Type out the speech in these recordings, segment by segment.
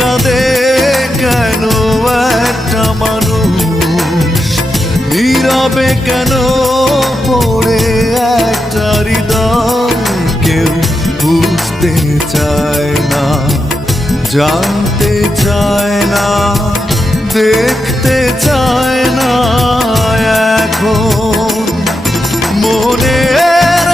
কাঁদে কেন একটা মানুষ? নীরবে কেন পড়ে একটা হৃদয়? কেউ বুঝতে চায় না, জানতে চায় না দেখতে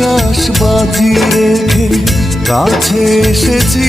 বিশ্বাস বাজি রেখে কাছে এসেছি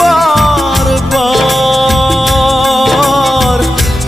বারবার।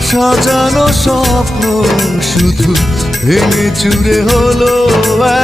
সাজানো স্বপ্ন শুধু ভেঙে চুরে হলো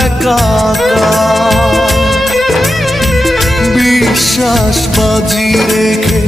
একাকার। বিশ্বাস বাজি রেখে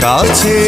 কাছে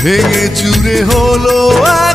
ভেঙে চুরে হলো একাকার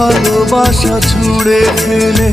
ভালোবাসা ছুড়ে ফেলে,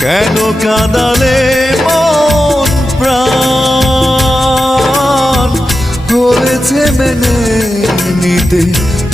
কেন কাঁদালে মন প্রাণ? হয়েছে মেনে নিতে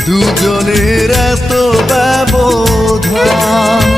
দুজনের এত ব্যবধান।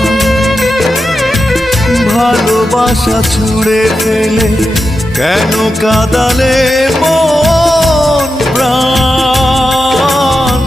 ভালোবাসা ছুড়ে ফেলে, কেন কাঁদালে মন প্রাণ?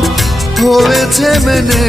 হয়েছে মেনে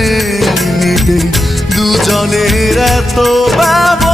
দুজনের এত ব্যবধান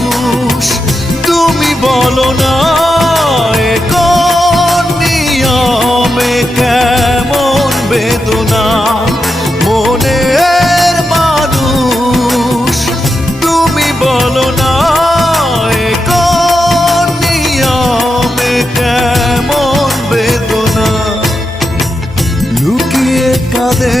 কাঁদে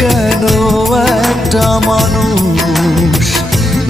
কেন? একটা মানুষ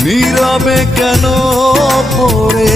নীরবে কেন পড়ে?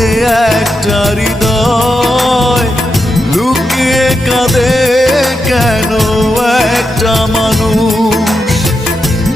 একটা হৃদয় লুকিয়ে কাঁদে কেন? একটা মানুষ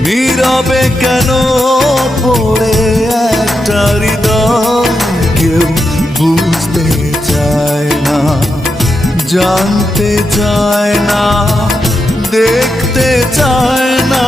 নীরবে কেন পড়ে? একটা হৃদয় কেউ বুঝতে চায় না, জানতে চায় না। দেখতে চায় না।